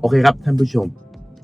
โอเคครับท่านผู้ชม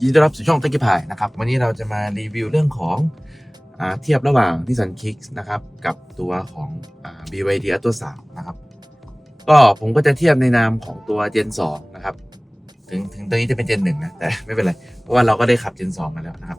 ยินดีต้อนรับสู่ช่อง t ต k ิพายนะครับ วันนี้เราจะมารีวิวเรื่องของอเทียบระหว่างนิสสันคิกนะครับ กับตัวของอ่า BYD Atto 3นะครับ ก็ผมก็จะเทียบในนามของตัว Gen 2 นะครับ ถึงถึงตัวนี้จะเป็น Gen 1นะ แต่ไม่เป็นไร เพราะว่าเราก็ได้ขับ Gen 2 มาแล้วนะครับ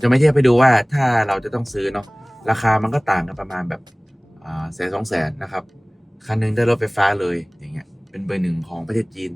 จะไม่เทียบไปดูว่าถ้าเราจะต้องซื้อเนาะราคามันก็ต่างกันประมาณแบบแสนสองแสนนะครับ คันหนึงได้รถไฟฟ้าเลยอย่างเงี้ยเป็นเบอร์หนึ่งของประเทศจีน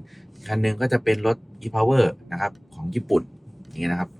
คันหนึ่งก็จะเป็นรถ e-power นะครับของญี่ปุ่นอย่างเงี้ยนะครับ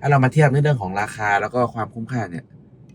ถ้าเรามาเทียบในเรื่องของราคาแล้วก็ความคุ้มค่าเนี่ย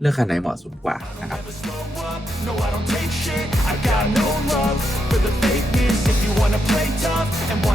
เลือกคันไหนเหมาะสมกว่านะครับ and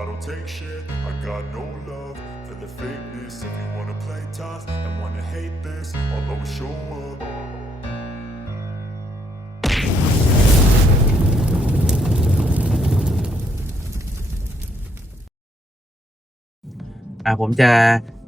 I don't take shit I got no love for the fakeness If you wanna play tough and wanna hate this I'll always show up อะผมจะ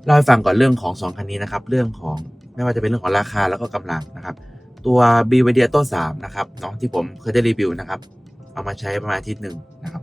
เล่าให้ฟังก่อนเรื่องของ 2 คันนี้นะครับ เรื่องของไม่ว่าจะเป็นเรื่องของราคาแล้วก็กำลังนะครับ ตัว b ีเวเ i d i a t o 3นะครับเนาะที่ผมเคยได้รีวิวนะครับ เอามาใช้ประมาณอาทิตย์หนึ่งนะครับ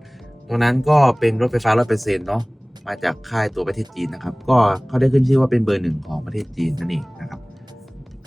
ตัวนั้นก็เป็นรถไฟฟ้า100%เซนเนาะมาจากค่ายตัวประเทศจีนนะครับ ก็เขาได้ขึ้นชื่อว่าเป็นเบอร์หนึ่งของประเทศจีนนั่นเองนะครับ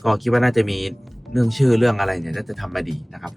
ก็คิดว่าน่าจะมีเรื่องชื่อเรื่องอะไรเนี่ยน่าจะทำมาดีนะครับ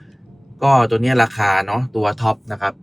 ก็ตัวนี้ราคาเนาะตัวท็อปนะครับ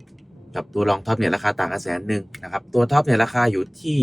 กับตัวรองท็อปเนี่ยราคาต่างกันแสนหนึ่งนะครับ ตัวท็อปเนี่ยราคาอยู่ที่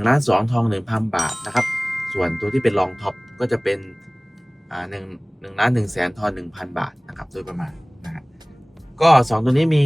1ล้านสองทอง1,000บาทนะครับ ส่วนตัวที่เป็นรองท็อปก็จะเป็นอ่าหนึ่งหนึ่งล้านหนึ่งแสนทอนหนึ่งพันบาทนะครับโดยประมาณนะฮะก็สองตัวนี้มี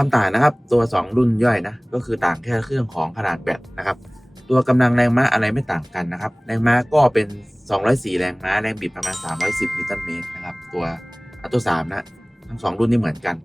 ความต่างนะครับ ตัว 2 รุ่นย่อยนะ ก็คือต่างแค่เครื่องของขนาดแบตนะครับ ตัวกำลังแรงม้าอะไรไม่ต่างกันนะครับ แรงม้าก็เป็น 204 แรงม้า แรงบิดประมาณ 310 นิวตันเมตรนะครับ ตัวอัตโต3นะทั้ง 2 รุ่นนี้เหมือนกัน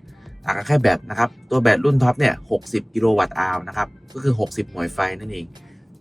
ต่างกันแค่แบตนะครับ ตัวแบตรุ่นท็อปเนี่ย 60 กิโลวัตต์อาวนะครับ ก็คือ 60 หน่วยไฟนั่นเอง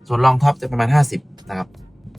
ส่วนรองท็อปจะประมาณ 50 นะครับ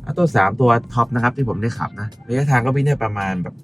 อัตโต3ตัวท็อปนะครับที่ผมได้ขับนะ ระยะทางก็วิ่งได้ประมาณแบบ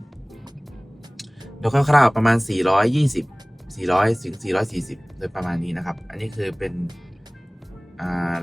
เดี๋ยวคร่าวๆประมาณ 420 400 ถึง 440 โดยประมาณนี้นะครับ อันนี้คือเป็น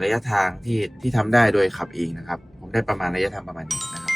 ระยะทางที่ที่ทำได้โดยขับเองนะครับ ผมได้ประมาณระยะทางประมาณนี้นะครับ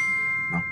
เนาะ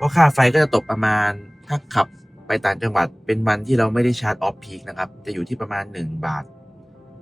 ก็ค่าไฟก็จะตกประมาณถ้าขับไปต่างจังหวัดเป็นวันที่เราไม่ได้ชาร์จออฟพีคนะครับ จะอยู่ที่ประมาณ 1 บาท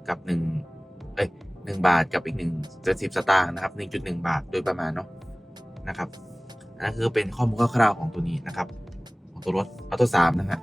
กับ 1 เอ้ยหนึ่งบาทกับอีกหนึ่งเจ็ดสิบสตางค์นะครับหนึ่งจุดหนึ่งบาทโดยประมาณเนาะนะครับอันนั้นคือเป็นข้อมูลคร่าวๆของตัวนี้นะครับ ของตัวรถอัลตสามนะฮะ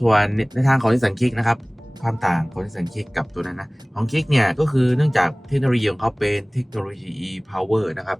ส่วนในทางของนิสสันคิกนะครับความต่างของนิสสันคิกกับตัวนั้นนะของคิกเนี่ยก็คือเนื่องจากเทคโนโลยีของเขาเป็นเทคโนโลยี e-power นะครับ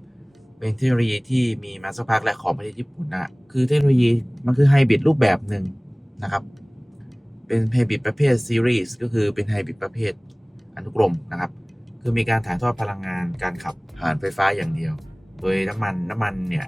เป็นเทคโนโลยีที่มีมาสักพักและของประเทศญี่ปุ่นนะคือเทคโนโลยีมันคือไฮบริดรูปแบบหนึ่งนะครับ เป็นไฮบริดประเภทซีรีส์ก็คือเป็นไฮบริดประเภทอนุกรมนะครับ คือมีการถ่ายทอดพลังงานการขับผ่านไฟฟ้าอย่างเดียว โดยน้ำมันน้ำมันเนี่ย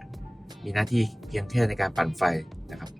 มีหน้าที่เพียงแค่ในการปั่นไฟนะครับ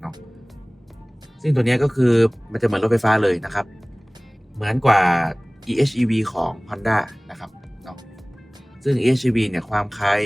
เนาะ ซึ่งตัวนี้ก็คือมันจะเหมือนรถไฟฟ้าเลยนะครับ เหมือนกว่า EHEV ของ Honda นะครับเนาะซึ่ง EHEV เนี่ยความคล้าย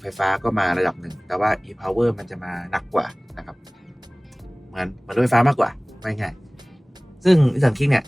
ไฟฟ้าก็มาระดับหนึ่ง แต่ว่า e-power มันจะมาหนักกว่านะครับ เหมือนเหมือนรถไฟฟ้ามากกว่าไม่ง่าย ซึ่งนิสสันคิกเนี่ย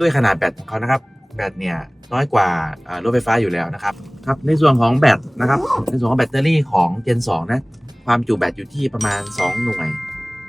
ด้วยขนาดแบตของเขานะครับ แบตเนี่ยน้อยกว่าอ่ารถไฟฟ้าอยู่แล้วนะครับ ครับ ในส่วนของแบตนะครับ ในส่วนของแบตเตอรี่ของ Gen 2 นะ ความจุแบตอยู่ที่ประมาณ 2 หน่วย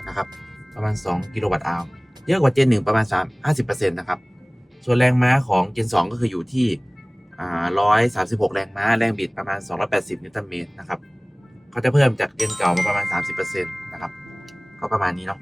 นะครับ ประมาณ 2 กิโลวัตต์อาวเยอะกว่า Gen 1ประมาณ3 50%นะครับ ส่วนแรงม้าของ Gen 2ก็คืออยู่ที่อ่า136แรงม้า แรงบิดประมาณ 280 นิวตันเมตรนะครับเขาจะเพิ่มจาก Gen เก่ามาประมาณ 30%นะครับ ก็ประมาณนี้เนาะ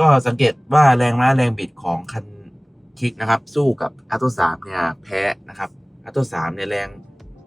ก็สังเกตว่าแรงม้าแรงบิดของคันคิกนะครับ สู้กับอัตโต3เนี่ยแพ้นะครับอัตโต3เนี่ยแรง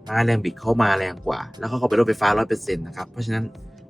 ม้าแรงบิดเข้ามาแรงกว่า แล้วเขาเป็นรถไฟฟ้า 100%นะครับ เพราะฉะนั้น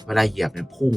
เวลาเหยียบเนี่ยพุ่ง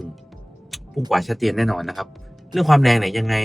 พุ่งกว่าชัดเจนแน่นอนนะครับ เรื่องความแรงเนี่ยยังไง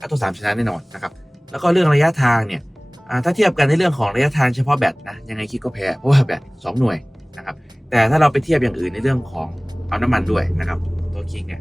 อัตโต3ชนะแน่นอนนะครับ แล้วก็เรื่องระยะทางเนี่ยอ่าถ้าเทียบกันในเรื่องของระยะทางเฉพาะแบตนะยังไงคิดก็แพ้เพราะว่าแบต2หน่วยนะครับ แต่ถ้าเราไปเทียบอย่างอื่นในเรื่องของเอาน้ำมันด้วยนะครับ ตัวคิกเนี่ย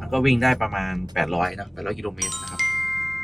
มันก็วิ่งได้ประมาณ 800นะ800 กิโลเมตรนะครับ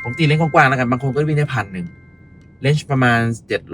ผมตีเลนส์กว้างๆแล้วกันบางคนก็วิ่งได้พันหนึ่งเลนส์ประมาณ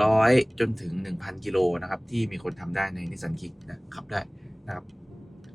700 จนถึง 1,000 กิโลนะครับ ที่มีคนทำได้ในนิสสันคิกนะขับได้นะครับ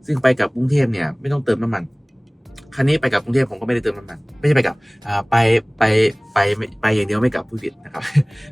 ซึ่งไปกับกรุงเทพเนี่ยไม่ต้องเติมน้ำมัน คันนี้ไปกับกรุงเทพผมก็ไม่ได้เติมน้ำมัน ไม่ใช่ไปกับไปไปไปไปอย่างเดียวไม่กลับผู้ผิดนะครับ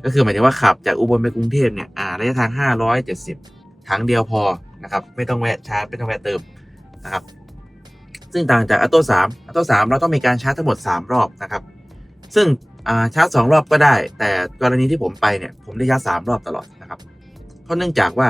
ก็คือหมายถึงว่าขับจากอุบลไปกรุงเทพเนี่ยระยะทาง 570ถังเดียวพอนะครับไม่ต้องแวะชาร์จไม่ต้องแวะเติมนะครับ ซึ่งต่างจากอัตโต้สามอัตโต้สามเราต้องมีการชาร์จทั้งหมด 3 รอบนะครับ ซึ่งชาร์จสองรอบก็ได้ แต่กรณีที่ผมไปเนี่ยผมได้ชาร์จสามรอบตลอดนะครับ เพราะเนื่องจากว่า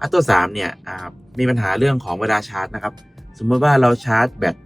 อัตโต้สามเนี่ยมีปัญหาเรื่องของเวลาชาร์จนะครับ สมมติว่าเราชาร์จแบต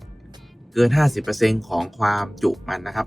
เกิน 50%ของความจุมันนะครับ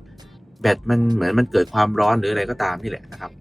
แบตมันเหมือนมันเกิดความร้อนหรืออะไรก็ตามนี่แหละนะครับ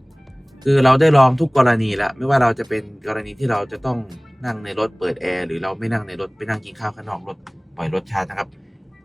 คือเราได้ลองทุกกรณีแล้วไม่ว่าเราจะเป็นกรณีที่เราจะต้องนั่งในรถเปิดแอร์หรือเราไม่นั่งในรถไปนั่งกินข้าวข้างนอกรถปล่อยรถชาร์จนะครับ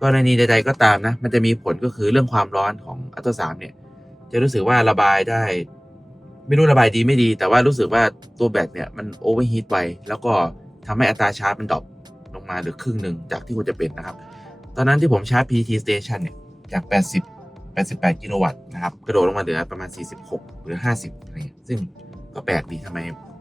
กรณีใด ๆก็ตามนะ มันจะมีผลก็คือเรื่องความร้อนของอัตโตสามเนี่ย จะรู้สึกว่าระบายได้ ไม่รู้ระบายดีไม่ดี แต่ว่ารู้สึกว่าตัวแบตเนี่ยมันโอเวอร์ฮีทไปแล้วก็ทำให้อัตราชาร์จมันดรอปลงมาเหรือครึ่งหนึ่งจากที่ควรจะเป็นนะครับ ตอนนั้นที่ผมชาร์จ PT Station เนี่ย จาก 80 88 กิโลวัตต์นะครับ กระโดดลงมาเหลือประมาณ 46 หรือ 50อะไรเงี้ยซึ่งก็แปลกดีทำไม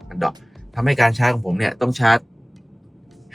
มันดรอปทำให้การชาร์จของผมเนี่ย ต้องชาร์จ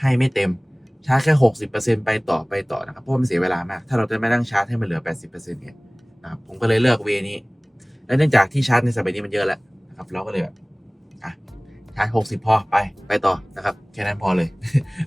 ให้ไม่เต็มชาร์จแค่ 60%ไปต่อไปต่อนะครับ เพราะมันเสียเวลามาก ถ้าเราจะไม่นั่งชาร์จให้มันเหลือ 80%เนี่ยนะครับผมก็เลยเลือกเวนี้ และเนื่องจากที่ชาร์จในสมัยนี้มันเยอะแล้วนะครับ เราก็เลยแบบอะชาร์จ 60 พอไปไปต่อนะครับ แค่นั้นพอเลย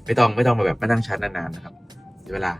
ไม่ต้องไม่ต้องมาแบบมานั่งชาร์จนานๆนะครับเสียเวลา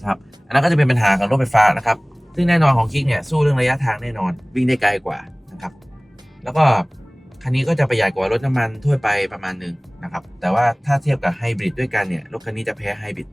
นะครับอันนั้นก็จะเป็นปัญหาของรถไฟฟ้านะครับ ซึ่งแน่นอนของคิกเนี่ยสู้เรื่องระยะทางแน่นอนวิ่งได้ไกลกว่านะครับ แล้วก็คันนี้ก็จะประหยัดกว่ารถน้ำมันทั่วไปประมาณหนึ่งนะครับ แต่ว่าถ้าเทียบกับไฮบริดด้วยกันเนี่ยรถคันนี้จะแพ้ไฮบริด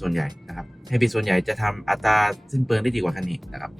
ส่วนใหญ่นะครับไฮบริดส่วนใหญ่จะทำอัตราสิ้นเปลืองได้ดีกว่าคันนี้นะครับ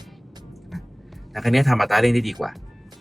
แต่คันนี้ทำอัตราเร่งได้ดีกว่า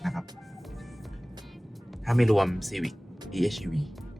นะครับ ถ้าไม่รวม Civic DHEV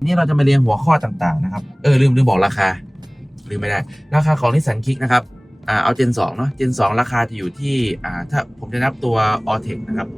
นี่เราจะมาเรียงหัวข้อต่างๆนะครับ เออลืมลืมบอกราคา ลืมไม่ได้ ราคาของนิสสันคิกนะครับอ่าเอา Gen 2เนาะ Gen 2ราคาจะอยู่ที่อ่าถ้าผมจะนับตัว a l t e c นะครับ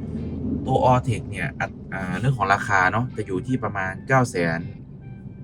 ตัว a l t e c เนี่ยอ่าเรื่องของราคาเนาะจะอยู่ที่ประมาณ9 9 0 0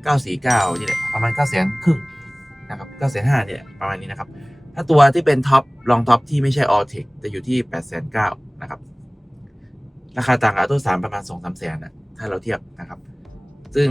949นี่แหละประมาณ 9 0 0 0 0ครึ่งนะครับ9 5 0 0เนี่ยประมาณนี้นะครับ ถ้าตัวที่เป็นท็อปรองท็อปที่ไม่ใช่ a l t e c จะอยู่ที่ 8 9 0 0 0นะครับ ราคาต่างกับตัว3ประมาณ 2 3แสนนะถ้าเราเทียบนะครับ ซึ่ง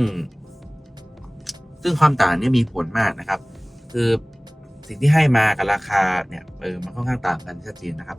ซึ่งความต่างเนี่ยมีผลมากนะครับ คือสิ่งที่ให้มากับราคาเนี่ยเออมันค่อนข้างต่างกันชัดเจนนะครับ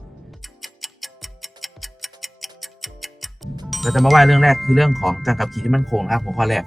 เราจะมาว่าเรื่องแรกคือเรื่องของการขับขี่ที่มั่นคงนะครับหัวข้อแรก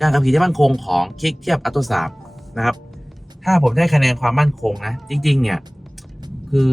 การขับขี่ที่มั่นคงของคลิกเทียบอัตโตสามนะครับ ถ้าผมได้คะแนนความมั่นคงนะ จริง ๆ เนี่ย คือ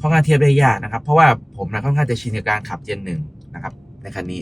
ค่อนข้างเทียบได้ยากนะครับ เพราะว่าผมนะค่อนข้างจะชินกับการขับเจนหนึ่งนะครับ ในคันนี้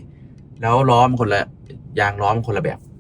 แล้วล้อมันคนละยางล้อมันคนละแบบนะครับ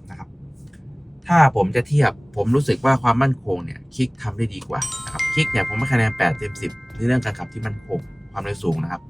ถ้าผมจะเทียบผมรู้สึกว่าความมั่นคงเนี่ยคลิกทำได้ดีกว่านะครับคลิกเนี่ยผมให้คะแนน8เต็ม10 ในเรื่องการขับที่มั่นคงความเร็วสูงนะครับ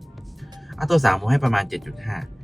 อัตโตสามผมให้ประมาณ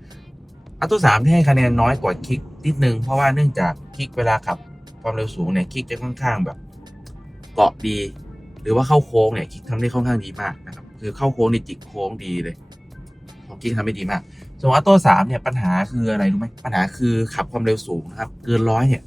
7.5อัตโตสามที่ให้คะแนนน้อยกว่าคลิกนิดนึงเพราะว่าเนื่องจากคลิกเวลาขับความเร็วสูงเนี่ยคลิกจะค่อนข้างแบบ เกาะดี หรือว่าเข้าโค้งเนี่ยคลิกทำได้ค่อนข้างดีมากนะครับคือเข้าโค้งนี่จิกโค้งดีเลยของคลิกทำได้ดีมากส่วนอัตโตสามเนี่ยปัญหาคืออะไรรู้ไหมปัญหาคือขับความเร็วสูงนะครับเกินร้อยเนี่ย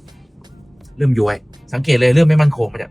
เริ่มย้วย สังเกตเลยเริ่มไม่มั่นคงมันจะ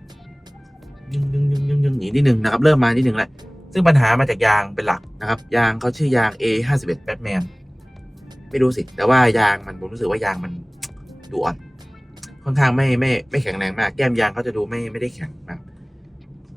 ยึงยึงยึงยึงยึงหนีนิดนึงนะครับเริ่มมานิดนึงแล้วซึ่งปัญหามาจากยางเป็นหลักนะครับ ยางเขาชื่อยาง A 5 1 Batman ไม่รู้สิ แต่ว่ายางมันผมรู้สึกว่ายางมันดูอ่อนค่อนข้างไม่ไม่ไม่แข็งแรงมาก แก้มยางเขาจะดูไม่ไม่ได้แข็งมาก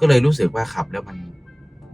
ก็เลยรู้สึกว่าขับแล้วมัน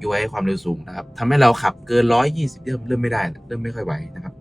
ย้วยความเร็วสูงนะครับทำให้เราขับเกินร้อยยี่สิบเริ่มเริ่มไม่ได้ เริ่มไม่ค่อยไหวนะครับ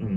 อืม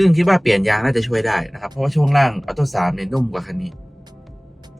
ซึ่งคิดว่าเปลี่ยนยางน่าจะช่วยได้นะครับ เพราะว่าช่วงล่างอัลโตสามเนี่ยนุ่มกว่าคันนี้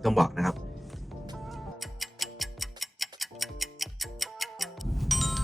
ต้องบอกนะครับ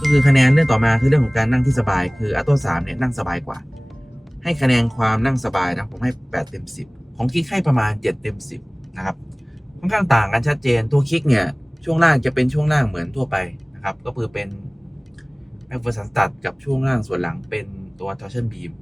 ก็คือคะแนนเรื่องต่อมาคือเรื่องของการนั่งที่สบาย คืออัลโตสามเนี่ยนั่งสบายกว่า ให้คะแนนความนั่งสบายนะผมให้8เต็ม10ของคิกให้ประมาณ7เต็ม10นะครับค่อนข้างต่างกันชัดเจนตัวคิกเนี่ยช่วงล่างจะเป็นช่วงล่างเหมือนทั่วไปนะครับก็คือเป็นแม็กเวอร์สันตัดกับช่วงล่างส่วนหลังเป็นตัวทอร์ชันบีม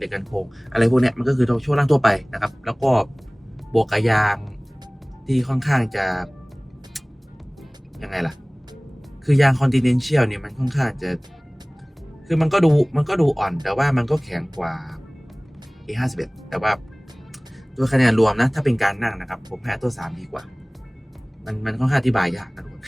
เหล็กกันโค้งอะไรพวกนี้มันก็คือช่วงล่างทั่วไปนะครับ แล้วก็บวกกับยางที่ค่อนข้างจะยังไงล่ะ คือยางคอนติเนนเชียลเนี่ยมันค่อนข้างจะ คือมันก็ดูมันก็ดูอ่อนแต่ว่ามันก็แข็งกว่า A51 แต่ว่าตัวคะแนนรวมนะ ถ้าเป็นการนั่งนะครับ ผมแพ้ตัวสามดีกว่า มันมันค่อนข้างอธิบายยากนะทุกคน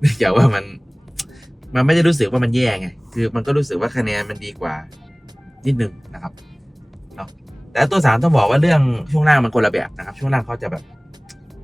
เนื่องจากว่ามัน มันไม่ได้รู้สึกว่ามันแย่ไง คือมันก็รู้สึกว่าคะแนนมันดีกว่า นิดนึงนะครับเนาะแต่ตัวสามต้องบอกว่าเรื่องช่วงล่างมันคนละแบบนะครับ ช่วงล่างเขาจะแบบ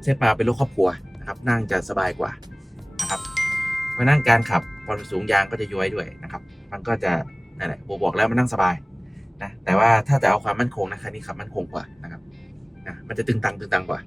เซตมาเป็นรถครอบครัวนะครับ นั่งจะสบายกว่านะครับเพราะนั่งการขับพอสูงยางก็จะย้อยด้วยนะครับ มันก็จะนั่นแหละบอกแล้วมันนั่งสบายนะแต่ว่าถ้าจะเอาความมั่นคงนะคันนี้ขับมั่นคงกว่านะครับนะมันจะตึงตังตึงตังกว่า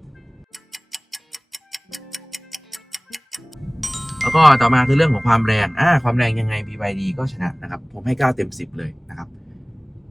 แล้วก็ต่อมาคือเรื่องของความแรงอ่าความแรงยังไง BYD ก็ชนะนะครับ ผมให้ 9 เต็ม 10 เลยนะครับ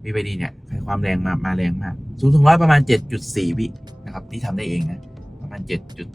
BYD เนี่ยให้ความแรงมามาแรงมากสูงถึงร้อยประมาณ 7.4 วินะครับที่ทำได้เองนะประมาณ7จุด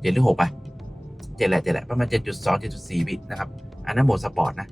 7หรือ6ป่ะ7แหละ7แหละประมาณ 7.2 7.4 วินะครับอันนั้นโหมดสปอร์ตนะ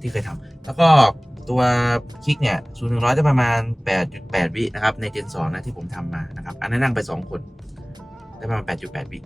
ที่เคยทำแล้วก็ตัวคลิกเนี่ยศูนย์ถึงร้อยจะประมาณ 8.8 วินะครับใน Gen 2นะที่ผมทำมานะครับอันนั้นนั่งไป 2 คนได้ประมาณ 8.8 วิ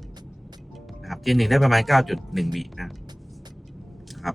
นะครับเจนหนึ่งได้ประมาณ 9.1 วินะครับ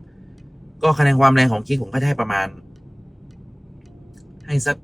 ก็คะแนนความแรงของคิกผมก็จะให้ประมาณ ให้สัก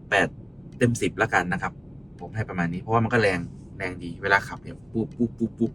8เต็ม10แล้วกันนะครับ ผมให้ประมาณนี้เพราะว่ามันก็แรงแรงดีเวลาขับเนี่ยปุ๊บปุ๊บปุ๊บปุ๊บ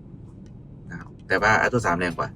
นะครับแต่ว่าอัตัวสามแรงกว่า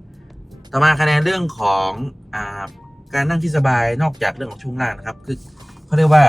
ต่อมาคะแนนเรื่องของอ่าการนั่งที่สบายนอกจากเรื่องของช่วงล่างนะครับ คือเขาเรียกว่า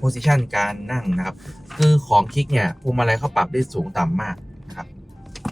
position การนั่งนะครับ คือของคลิกเนี่ยพวงมาลัยเขาปรับได้สูงต่ำมากนะครับ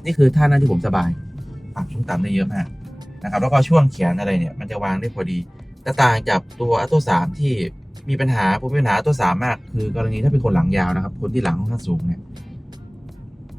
นี่คือท่านั่งที่ผมสบาย ปรับช่วงต่ำได้เยอะมากนะครับ แล้วก็ช่วงเขียนอะไรเนี่ยมันจะวางได้พอดีแต่ต่างจากตัวอัตโตสามที่ มีปัญหาผมมีปัญหาอัตโตสามมาก คือกรณีถ้าเป็นคนหลังยาวนะครับ คนที่หลังค่อนข้างสูงเนี่ย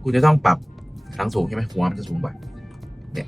คุณจะต้องปรับหลังสูงใช่ไหมหัวมันจะสูงกว่าเนี่ย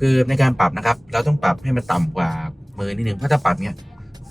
คือในการปรับนะครับ เราต้องปรับให้มันต่ำกว่ามือนิดนึงเพราะถ้าปรับเนี่ย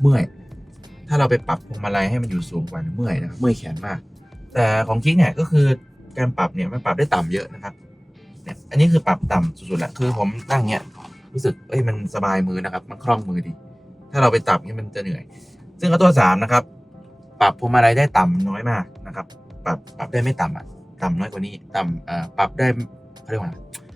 เมื่อย ถ้าเราไปปรับพวงมาลัยให้มันอยู่สูงกว่าเนี่ยเมื่อยนะครับเมื่อยแขนมาก แต่ของคิกเนี่ยก็คือการปรับเนี่ยมันปรับได้ต่ำเยอะนะครับเนี่ยอันนี้คือปรับต่ำสุดๆแหละคือผมนั่งเนี้ยรู้สึกเอ้ยมันสบายมือนะครับ มันคล่องมือดี ถ้าเราไปตับเนี่ยมันจะเหนื่อย ซึ่งอัตัวสามนะครับ ปรับพวงมาลัยได้ต่ำน้อยมากนะครับ ปรับปรับได้ไม่ต่ำอะต่ำน้อยกว่านี้ ต่ำเอ่อปรับได้เขาเรียกว่า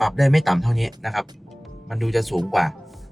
ปรับได้ไม่ต่ำเท่านี้นะครับ มันดูจะสูงกว่า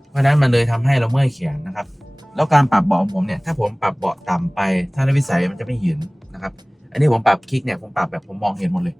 เพราะฉะนั้นมันเลยทำให้เราเมื่อยแขนนะครับ แล้วการปรับเบาะของผมเนี่ยถ้าผมปรับเบาะต่ำไป ถ้าในวิสัยมันจะไม่เห็นนะครับ อันนี้ผมปรับคลิกเนี่ยผมปรับแบบผมมองเห็นหมดเลย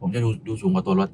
ผมจะดูดูสูงกว่าตัวรถ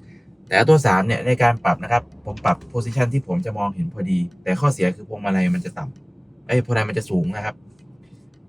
แต่ตัวสามเนี่ยในการปรับนะครับ ผมปรับโพซิชันที่ผมจะมองเห็นพอดี แต่ข้อเสียคือพวงมาลัยมันจะต่ำ ไอ้พลัยมันจะสูงนะครับ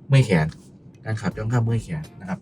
เมื่อยแขน การขับจะค่อนข้างเมื่อยแขนนะครับ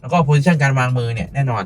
แล้วก็โพซิชันการวางมือเนี่ยแน่นอน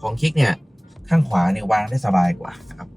ของคลิกเนี่ยข้างขวาเนี่ยวางได้สบายกว่านะครับ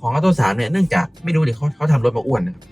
ของอัตโตสามเนี่ยเนื่องจากไม่รู้เดี๋ยวเขาเขาทำรถมาอ้วนนะครับ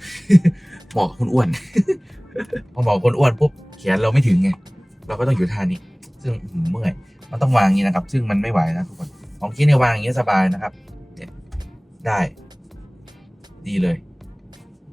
เหมาะกับคนอ้วนพอเหมาะกับคนอ้วนปุ๊บแขนเราไม่ถึงไงเราก็ต้องอยู่ท่านี้ ซึ่งเมื่อยมันต้องวางอย่างนี้นะครับ ซึ่งมันไม่ไหวนะทุกคนของคิดเนี่ยวางอย่างนี้สบายนะครับเนี่ยได้ ดีเลย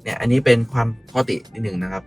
เนี่ยอันนี้เป็นความปกตินิดหนึ่งนะครับ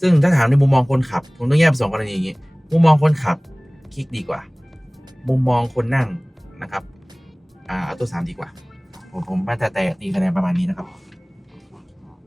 ซึ่งถ้าถามในมุมมองคนขับ ผมต้องแยกเป็นสองกรณีอย่างนี้ มุมมองคนขับคลิกดีกว่า มุมมองคนนั่งนะครับ อ่าเอาตัวสามดีกว่า ผมผมว่าแต่แต่ตีคะแนนประมาณนี้นะครับ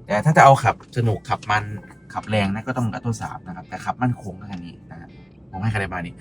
แต่ถ้าจะเอาขับสนุกขับมันขับแรงนะก็ต้องอัตโตสามนะครับ แต่ขับมั่นคงก็แค่นี้นะผมให้คะแนนประมาณนี้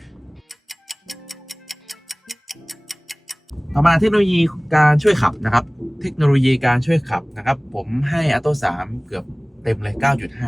ต่อมาเทคโนโลยีการช่วยขับนะครับ เทคโนโลยีการช่วยขับนะครับ ผมให้อัตโตสามเกือบเต็มเลย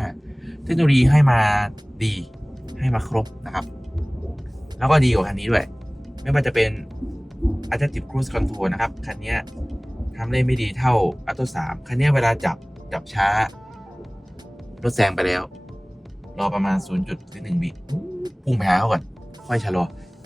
9.5 เทคโนโลยีให้มาดีให้มาครบนะครับ แล้วก็ดีกว่าคันนี้ด้วย ไม่ว่าจะเป็น Adaptive Cruise Control นะครับ คันนี้ทำได้ไม่ดีเท่าอัตโตสามคันนี้เวลาจับจับช้ารถแซงไปแล้ว รอประมาณ 0.1วิพุ่งไปหาเขาก่อน ค่อยชะลอ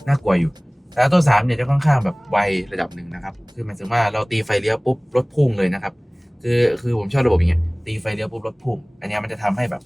น่ากลัวอยู่ แต่อัตโตสามเนี่ยจะค่อนข้างแบบไวระดับหนึ่งนะครับ คือหมายถึงว่าเราตีไฟเลี้ยวปุ๊บรถพุ่งเลยนะครับ คือคือผมชอบระบบอย่างเงี้ยตีไฟเลี้ยวปุ๊บรถพุ่ง อันเนี้ยมันจะทำให้แบบ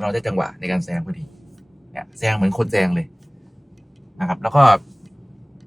เราได้จังหวะในการแซงพอดีเนี่ยแซงเหมือนคนแซงเลยนะครับ แล้วก็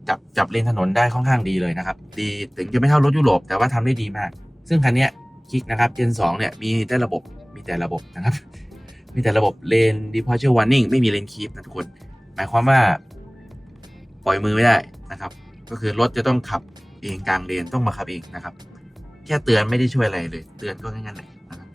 จับจับเลนถนนได้ค่อนข้างดีเลยนะครับ ดีถึงจะไม่เท่ารถยุโรปแต่ว่าทำได้ดีมาก ซึ่งคันเนี้ยคลิกนะครับ Gen 2เนี่ยมีแต่ระบบมีแต่ระบบนะครับ มีแต่ระบบเลน departure warning ไม่มีเลนคีปนะทุกคน หมายความว่า ล่อยมือไม่ได้นะครับ ก็คือรถจะต้องขับเองกลางเลนต้องมาขับเองนะครับ แค่เตือนไม่ได้ช่วยอะไรเลย เตือนก็แค่นั้นแหละนะครับ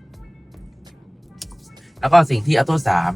แล้วก็สิ่งที่อัตโตสาม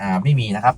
อ่าไม่มีนะครับ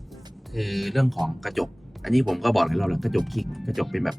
คือเรื่องของกระจก อันนี้ผมก็บอกหลายรอบแล้วกระจกคลิกกระจกเป็นแบบ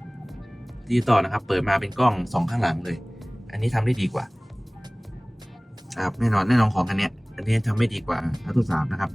ดิจิตอลนะครับ เปิดมาเป็นกล้องสองข้างหลังเลย อันนี้ทำได้ดีกว่าครับแน่นอนแน่นอนของอันนี้อันนี้ทำไม่ดีกว่าอัตโตสามนะครับ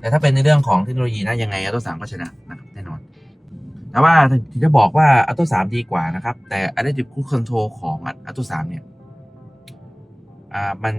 แต่ถ้าเป็นในเรื่องของเทคโนโลยีนะยังไงอัตโตสามก็ชนะนะครับ แต่ว่าถึงจะบอกว่าอัตโตสามดีกว่านะครับ แต่ Adaptive Cruise Control ของอัตโตสามเนี่ยอ่ามัน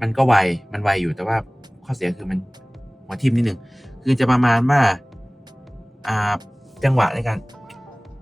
มันก็ไวมันไวอยู่แต่ว่าข้อเสียคือมันหัวทิ่มนิดนึงคือจะประมาณว่าอ่าจังหวะในการ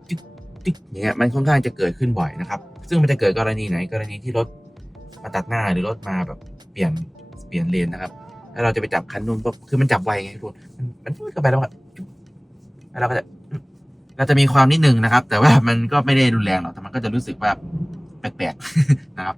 ติ๊กติ๊กอย่างเงี้ยมันค่อนข้างจะเกิดขึ้นบ่อยนะครับ ซึ่งมันจะเกิดกรณีไหนกรณีที่รถมาตัดหน้าหรือรถมาแบบเปลี่ยนเปลี่ยนเลนนะครับ แล้วเราจะไปจับคันนู้นปุ๊บคือมันจับไวไงทุกคนมันมันพูดเข้าไปแล้วอะจุ๊บแล้วเราก็จะ อืมเราจะมีความนิดนึงนะครับ แต่ว่ามันก็ไม่ได้รุนแรงหรอกแต่มันก็จะรู้สึกว่าแปลกๆนะครับ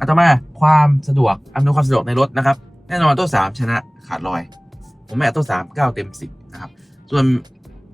อัตมาความสะดวกอำนวยความสะดวกในรถนะครับ แน่นอนตัวสามชนะขาดลอย ผมให้ตัวสามเก้าเต็มสิบนะครับ ส่วน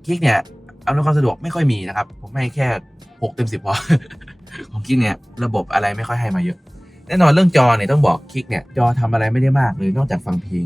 คิกเนี่ยอำนวยความสะดวกไม่ค่อยมีนะครับ ผมให้แค่หกเต็มสิบพอของคิกเนี่ยระบบอะไรไม่ค่อยให้มาเยอะ แน่นอนเรื่องจอเนี่ยต้องบอกคลิกเนี่ยจอทำอะไรไม่ได้มากเลยนอกจากฟังเพลง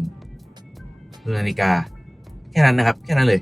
ดูนาฬิกา แค่นั้นนะครับ แค่นั้นเลย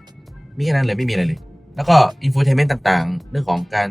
มีแค่นั้นเลยไม่มีอะไรเลย แล้วก็อินโฟเทนเมนต์ต่างๆ เรื่องของการ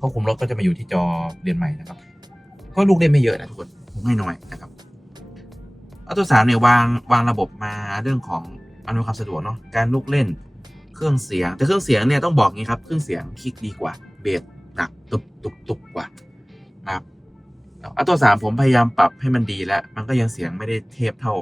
ควบคุมรถก็จะมาอยู่ที่จอเรียนใหม่นะครับ ก็ลูกเล่นไม่เยอะนะทุกคนผมให้น้อยนะครับอัลตัวสามเนี่ยวางวางระบบมาเรื่องของอำนวยความสะดวกเนาะการลูกเล่นเครื่องเสียง แต่เครื่องเสียงเนี่ยต้องบอกงี้ครับเครื่องเสียงคลิกดีกว่าเบสหนักตุบตุบตุบกว่านะครับอัลตัวสามผมพยายามปรับให้มันดีแล้ว มันก็ยังเสียงไม่ได้เทพเท่า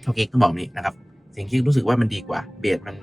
เท่าเก๊กต้องบอกนี้นะครับ สียงเก๊กรู้สึกว่ามันดีกว่า เบสมัน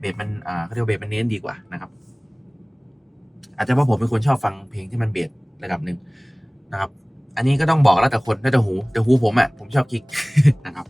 เบสมันอ่าเขาเรียกว่าเบสมันเน้นดีกว่านะครับ อาจจะเพราะผมเป็นคนชอบฟังเพลงที่มันเบสระดับหนึ่งนะครับ อันนี้ก็ต้องบอกแล้วแต่คนแล้วแต่หูแต่หูผมอะผมชอบกิ๊กนะครับ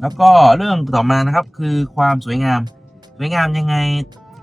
แล้วก็เรื่องต่อมานะครับ คือความสวยงาม สวยงามยังไง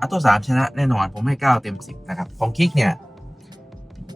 อัตโตสามชนะแน่นอน ผมให้เก้าเต็มสิบนะครับ ของคิกเนี่ย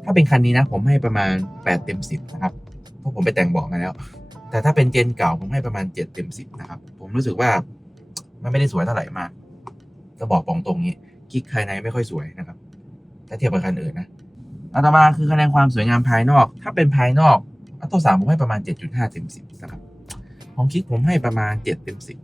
ถ้าเป็นคันนี้นะ ผมให้ประมาณแปดเต็มสิบนะครับ เพราะผมไปแต่งเบอกมาแล้ว แต่ถ้าเป็นเจนเก่าผมให้ประมาณเจ็ดเต็มสิบนะครับ ผมรู้สึกว่ามันไม่ได้สวยเท่าไหร่มากก็บอกตรงตรงๆนี้คิกภายในไม่ค่อยสวยนะครับ ถ้าเทียบกับคันอื่นนะอัตมาคือคะแนนความสวยงามภายนอก ถ้าเป็นภายนอกอัตโตสามผมให้ประมาณเจ็ดจุดห้าเต็มสิบนะครับ ของคิกผมให้ประมาณเจ็ดเต็มสิบ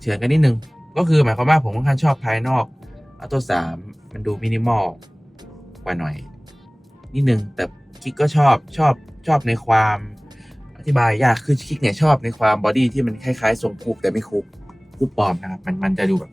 เฉือนกันนิดนึง ก็คือหมายความว่าผมค่อนข้างชอบภายนอกอัลโตสามมันดูมินิมอลกว่าหน่อย นิดนึง แต่คิกก็ชอบชอบชอบในความอธิบายยากคือคิกเนี่ยชอบในความบอดี้ที่มันคล้ายๆทรงคูปแต่ไม่คูปคูปปลอมนะครับ มันมันจะดูแบบ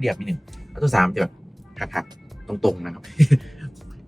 เรียบๆนิดนึงอัลโตสามจะแบบหักๆตรงๆนะครับ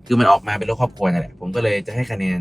คือมันออกมาเป็นรถครอบครัวนั่นแหละผมก็เลยจะให้คะแนน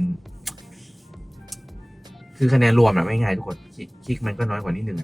คือคะแนนรวมอะไม่ง่ายทุกคนคิกคิกมันก็น้อยกว่านิดนึง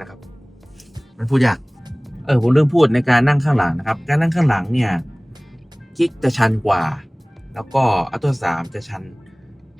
นะครับ มันพูดยากเออผมเริ่มพูดในการนั่งข้างหลังนะครับ การนั่งข้างหลังเนี่ยคิกจะชันกว่า แล้วก็อัลตัวสามจะชัน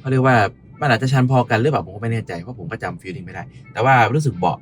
เขาเรียกว่ามันอาจจะชันพอกันหรือเปล่าผมก็ไม่แน่ใจเพราะผมก็จำฟีลลิ่งไม่ได้ แต่ว่ารู้สึกเบาะ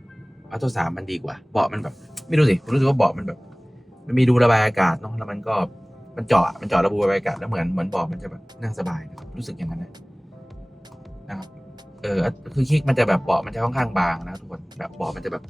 อัลตัวสามมันดีกว่า เบาะมันแบบ ไม่รู้สิผมรู้สึกว่าเบาะมันแบบ มันมีรูระบายอากาศเนาะแล้วมันก็มันเจาะมันเจาะระบบระบายอากาศแล้วเหมือนเหมือนเบาะมันจะแบบนั่งสบายนะครับรู้สึกอย่างนั้นนะนะครับเออคือคิกมันจะแบบเบาะมันจะค่อนข้างบางนะทุกคนแบบเบาะมันจะแบบ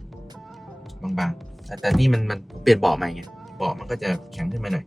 บางๆแต่แต่นี่มันมันเปลี่ยนเบาะใหม่ไงเบาะมันก็จะแข็งขึ้นมาหน่อย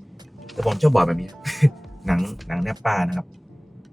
แต่ผมชอบเบาะแบบนี้ หนังหนังแนบป้านะครับ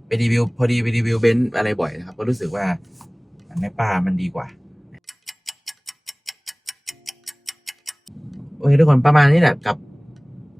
ไปรีวิวพอดีไปรีวิวเบนซ์อะไรบ่อยนะครับ ก็รู้สึกว่าหนังแนบป้ามันดีกว่าโอเคทุกคนประมาณนี้แหละกับ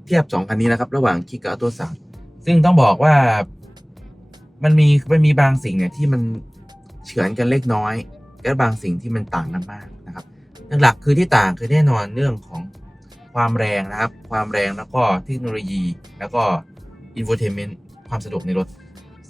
เทียบสองคันนี้นะครับ ระหว่างคิกกับตัวสามซึ่งต้องบอกว่ามันมีมันมีบางสิ่งเนี่ยที่มันเฉือนกันเล็กน้อย และบางสิ่งที่มันต่างกันมากนะครับหลักคือที่ต่างคือแน่นอนเรื่องของความแรงนะครับ ความแรงแล้วก็เทคโนโลยีแล้วก็ อินโฟเทนเมนต์ความสะดวกในรถ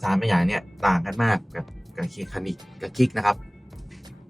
สามอย่างเนี่ยต่างกันมากกับกับคิกคันนี้กับคิกนะครับ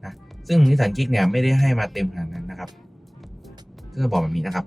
นะซึ่งนิสสันคิกเนี่ยไม่ได้ให้มาเต็มขนาดนั้นนะครับก็จะบอกแบบนี้นะครับ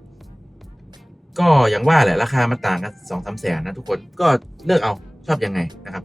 ก็อย่างว่าแหละราคามันต่างกันสองสามแสนนะทุกคนก็เลือกเอาชอบยังไงนะครับ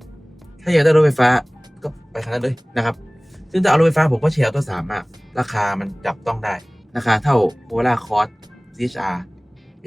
ถ้าอยากได้รถไฟฟ้าก็ไปคันนั้นเลยนะครับ ซึ่งถ้าเอารถไฟฟ้าผมก็เชียร์ตัวสามอะราคามันจับต้องได้ราคาเท่าโคล่าคอร์ส CHR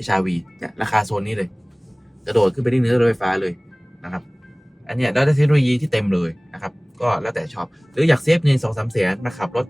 HRV เนี่ยราคาโซนนี้เลย กระโดดขึ้นไปที่เนื้อรถไฟฟ้าเลยนะครับ อันนี้ยแล้วได้เทคโนโลยีที่เต็มเลยนะครับ ก็แล้วแต่ชอบหรืออยากเซฟเงินสองสามแสนมาขับรถ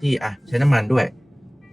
ที่อะใช้น้ำมันด้วย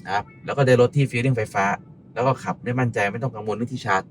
นะครับแล้วก็ได้รถที่ฟีลลิ่งไฟฟ้า แล้วก็ขับได้มั่นใจไม่ต้องกังวลเรื่องที่ชาร์จ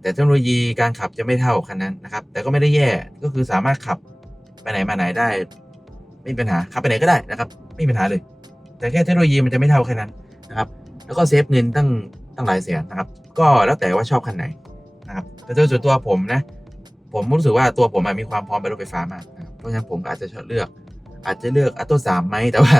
แต่เทคโนโลยีการขับจะไม่เท่าคันนั้นนะครับ แต่ก็ไม่ได้แย่ก็คือสามารถขับไปไหนมาไหนได้ ไม่มีปัญหาขับไปไหนก็ได้นะครับ ไม่มีปัญหาเลย แต่แค่เทคโนโลยีมันจะไม่เท่าแค่นั้นนะครับ แล้วก็เซฟเงินตั้งตั้งหลายแสนนะครับ ก็แล้วแต่ว่าชอบคันไหน นะครับแต่โดยส่วนตัวผมนะผมรู้สึกว่าตัวผมมีความพร้อมไปรถไฟฟ้ามากนะครับเพราะฉะนั้นผมอาจจะเลือก อาจจะเลือกอัตโตสามไหมแต่ว่า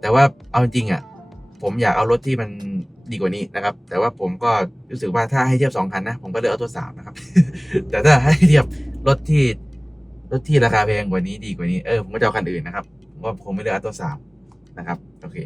แต่ว่าเอาจริงๆอะผมอยากเอารถที่มันดีกว่านี้นะครับ แต่ว่าผมก็รู้สึกว่าถ้าให้เทียบสองคันนะ ผมก็เลือกอาตัวสามนะครับ แต่ถ้าให้เทียบรถที่รถที่ราคาแพงกว่านี้ดีกว่านี้เออผมก็จะเอาคันอื่นนะครับผมก็คงไม่เลือกอาตัวสามนะครับโอเค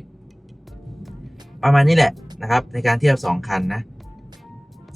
ประมาณนี้แหละนะครับ ในการเทียบสองคันนะ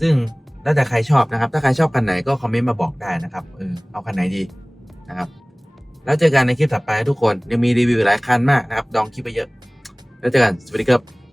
ซึ่ง แล้วแต่ใครชอบนะครับ ถ้าใครชอบคันไหนก็คอมเมนต์มาบอกได้นะครับเออเอาคันไหนดีนะครับ แล้วเจอกันในคลิปถัดไปทุกคนยังมีรีวิวหลายคันมากนะครับดองคลิปไปเยอะ แล้วเจอกันสวัสดีครับ